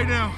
right now.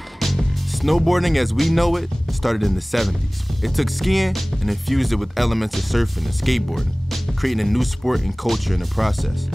Snowboarding as we know it started in the 70s. It took skiing and infused it with elements of surfing and skateboarding, creating a new sport and culture in the process.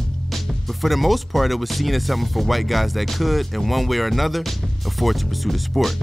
But for the most part, it was seen as something for white guys that could, in one way or another, afford to pursue the sport.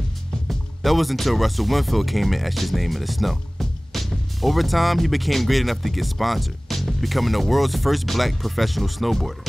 That was until Russell Winfield came and etched his name in the snow. Over time, he became great enough to get sponsored, becoming the world's first black professional snowboarder.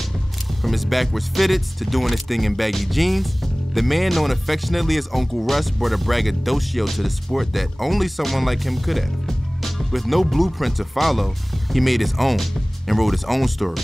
From his backwards fitteds to doing his thing in baggy jeans, the man known affectionately as Uncle Russ brought a braggadocio to the sport that only someone like him could have. With no blueprint to follow, he made his own and wrote his own story.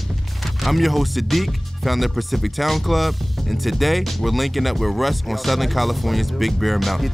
I'm your host, Siddiq, founder of Pacific Town Club, and today we're linking up with Russ on Southern California's Big Bear Mountain.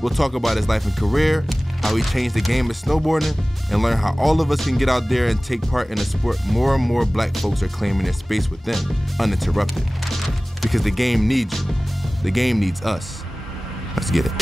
We'll talk about his life and career, how he changed the game of snowboarding, and learn how all of us can get out there and take part in a sport more and more black folks are claiming their space within, uninterrupted. Because the game needs you. The game needs us. Let's get it.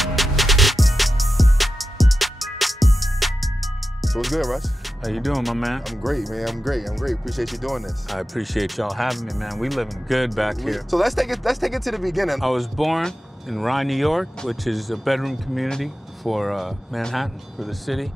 So what's good, Russ? How you doing, my man? I'm great, man. I'm great. I'm great. Appreciate you doing this. I appreciate y'all having me, man. We living good back here. So let's take it. Let's take it to the beginning. I was born in Rye, New York, which is a bedroom community for uh, Manhattan, for the city.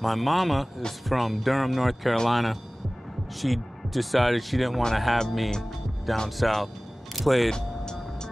My mama is from Durham, North Carolina. She decided she didn't want to have me down south. Played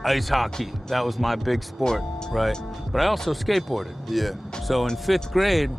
ice hockey. That was my big sport, right? But I also skateboarded. Yeah. So in fifth grade,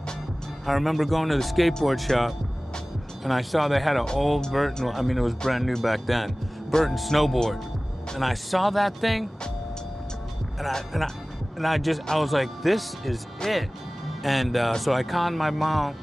I remember going to the skateboard shop and I saw they had an old Burton, I mean, it was brand new back then, Burton snowboard. And I saw that thing and I, and I, and I just, I was like, this is it. And uh, so I conned my mom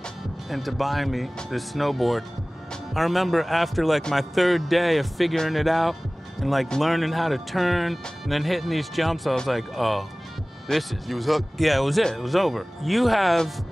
into buying me this snowboard. I remember after like my third day of figuring it out and like learning how to turn and then hitting these jumps, I was like, oh, this is. You was hooked. Yeah, it was it. It was over. You have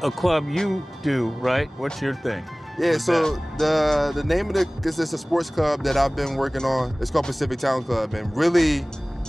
a club you do, right? What's your thing? Yeah. So the the name of the this is a sports club that I've been working on. It's called Pacific Town Club, and really.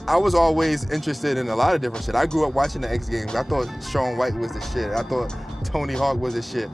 I was always interested in a lot of different shit. I grew up watching the X Games. I thought Shaun White was the shit. I thought Tony Hawk was the shit.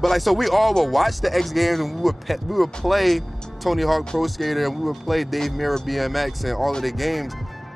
But like, so we all would watch the X Games and we would pe- we would play Tony Hawk Pro Skater and we would play Dave Mirra BMX and all of the games,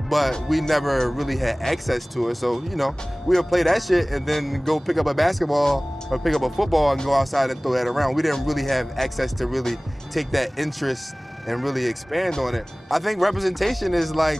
but we never really had access to it. So you know, we would play that shit and then go pick up a basketball or pick up a football and go outside and throw that around. We didn't really have access to really take that interest and really expand on it. I think representation is like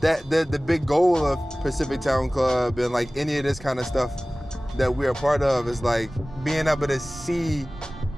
that the the big goal of Pacific Town Club and like any of this kind of stuff that we're part of is like being able to see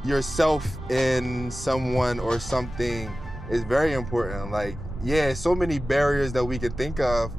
yourself in someone or something is very important. Like, yeah, so many barriers that we can think of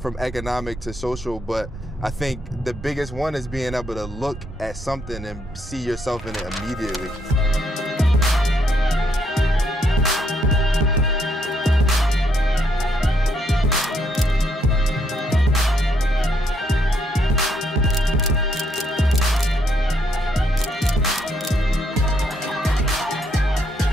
from economic to social, but I think the biggest one is being able to look at something and see yourself in it immediately.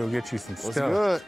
Go get you some What's stuff. good?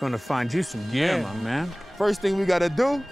Gonna find you some gear, Yeah. my man. First thing we gotta do,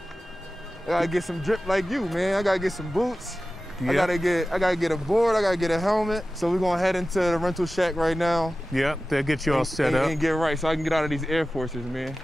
I gotta get some drip like you, man. I gotta get some boots. I gotta get I gotta get a board, I gotta get a helmet. So we're gonna head into the rental shack right now. Yep, they'll get you all and, set and- up. and get right so I can get out of these Air Forces, man.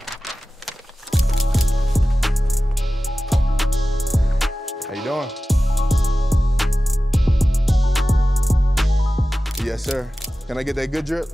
How you doing? Yes, sir. Can I get that good drip?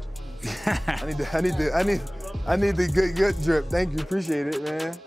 I need the I need the I need I need the good good drip. Thank you. Appreciate it, man.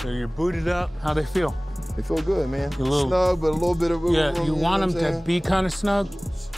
So you're booted up. How they feel? They feel good, man. A little- Snug, but a little bit of Yeah, little- you know want what them to be kind of snug.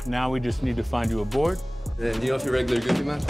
Now we just need to find you a board. And you know if you're regular goofy man?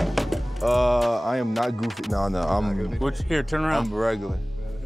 Uh, I am not goofy. No, no, I'm Which here, turn around. I'm regular.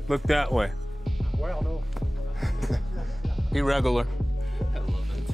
Look that way. Be regular.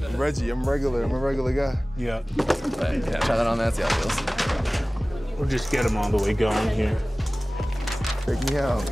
I'm Reggie. I'm regular. I'm a regular guy. Yeah. Right, yeah, try that on that, see how it feels. We'll just get him all the way going here. Take me out.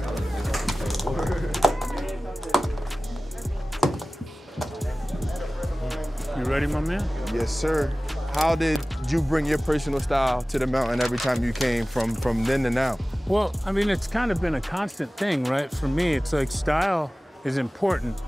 You ready, my man? Yes, sir. How did you bring your personal style to the mountain every time you came from from then to now? Well, I mean, it's kind of been a constant thing, right? For me, it's like style is important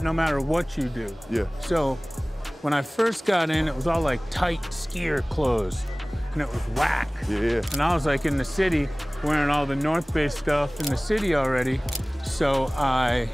no matter what you do. Yeah. So when I first got in, it was all like tight skier clothes and it was whack. Yeah, yeah. And I was like in the city wearing all the North Face stuff in the city already. So I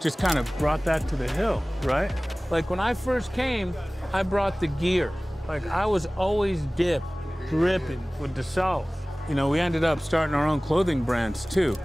just kind of brought that to the hill, right? Like when I first came, I brought the gear. Like I was always dipped, dripping with the salt. You know, we ended up starting our own clothing brands too.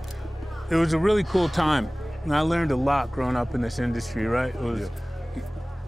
It was a really cool time. And I learned a lot growing up in this industry, right? It was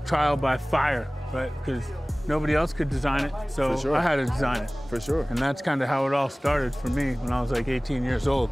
trial by fire, right? Because nobody else could design it, so sure. I had to design it. For sure. And that's kind of how it all started for me when I was like 18 years old.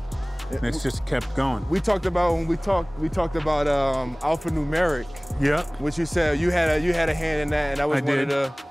And it's just kept going. We talked about when we talked we talked about um, alphanumeric, Yeah. which you said you had a you had a hand in that, and that was I one did. of the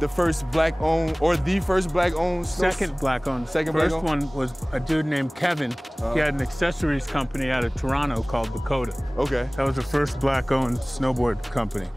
the first black owned or the first black owned Second black owned. Second black First owned? one was a dude named Kevin. He had an accessories company out of Toronto called Dakota. Okay. That was the first black owned snowboard company.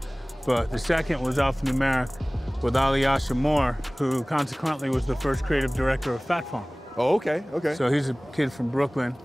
But the second was alphanumeric with Ali Asha Moore, who consequently was the first creative director of Fat Farm. Oh, okay. Okay. So he's a kid from Brooklyn.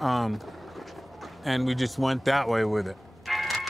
Um, and we just went that way with it.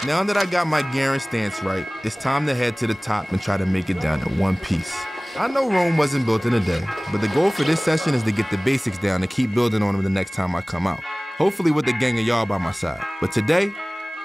Now that I got my gear and stance right, it's time to head to the top and try to make it down in one piece. I know Rome wasn't built in a day, but the goal for this session is to get the basics down and keep building on them the next time I come out. Hopefully with a gang of y'all by my side. But today,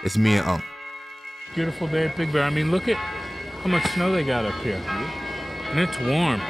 it's me and Unc. Beautiful day at Big Bear. I mean, look at how much snow they got up here. And it's warm.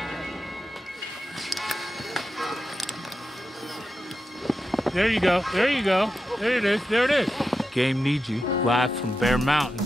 There you go. There you go. There it is. There it is. Game needs you. Live from Bear Mountain.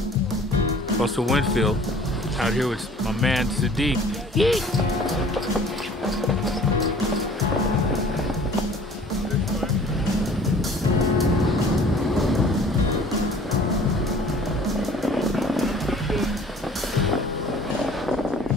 Russell Winfield. Out here with my man Siddiq.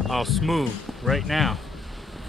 All smooth right now.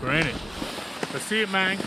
We're in it. Let's see it, man.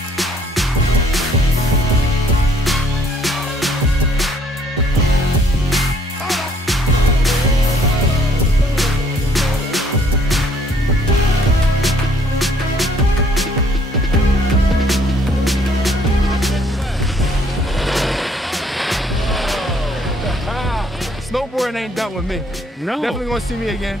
Snowboarding ain't done with me. No. Definitely gonna see me again.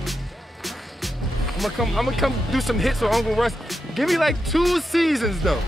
I'm gonna come. I'm gonna come do some hits with Uncle Russ. Give me like two seasons though.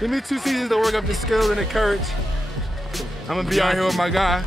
Give me two seasons to work up the skill and the courage. I'm gonna be out here with my guy.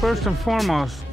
First and foremost,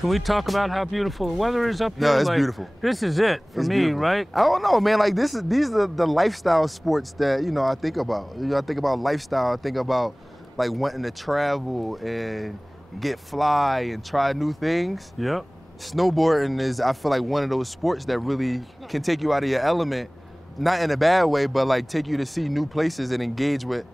can we talk about how beautiful the weather is up here? No, it's Like, beautiful. This is it for It's me, beautiful. right? I don't know, man. Like this is these are the lifestyle sports that you know I think about. You know, I think about lifestyle. I think about like wanting to travel and get fly and try new things. Yep. Snowboarding is I feel like one of those sports that really can take you out of your element, not in a bad way, but like take you to see new places and engage with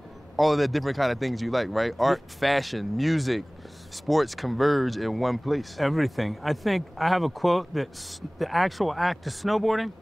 all of the different kind of things you like, right? Art, fashion, music, sports converge in one place. Everything. I think I have a quote that the actual act of snowboarding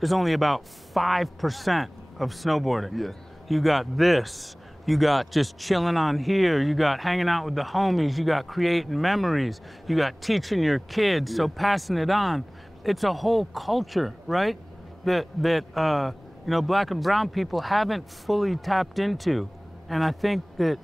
is only about 5% of snowboarding. Yeah. You got this. You got just chilling on here. You got hanging out with the homies. You got creating memories. You got teaching your kids. So passing it on. It's a whole culture, right? That that uh, you know black and brown people haven't fully tapped into, and I think that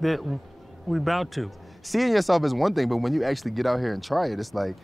that we're about to. seeing yourself is one thing, but when you actually get out here and try it, it's like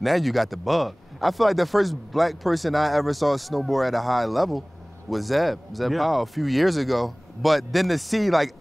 now you got the bug. I feel like the first black person I ever saw snowboard at a high level was Zeb, Zeb Yeah. Powell, a few years ago. But then to see like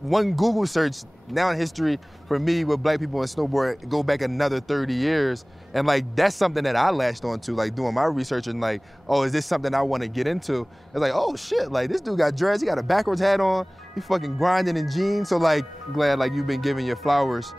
one Google search now in history for me with black people and snowboard go back another 30 years. And like that's something that I latched onto, like doing my research and like, oh, is this something I want to get into? It's like, oh shit, like this dude got dreads, he got a backwards hat on, he fucking grinding in jeans. So like glad like you've been giving your flowers,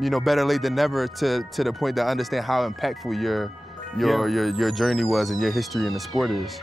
you know, better late than never to to the point to understand how impactful your your Yeah. your your journey was and your history in the sport is.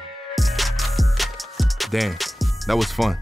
Damn, that was fun.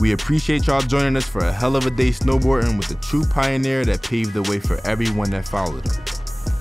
We appreciate y'all joining us for a hell of a day snowboarding with a true pioneer that paved the way for everyone that followed him.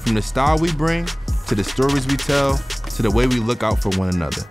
From the style we bring, to the stories we tell, to the way we look out for one another.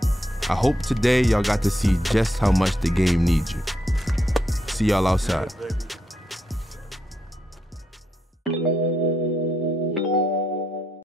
I hope today y'all got to see just how much the game needs you. See y'all outside.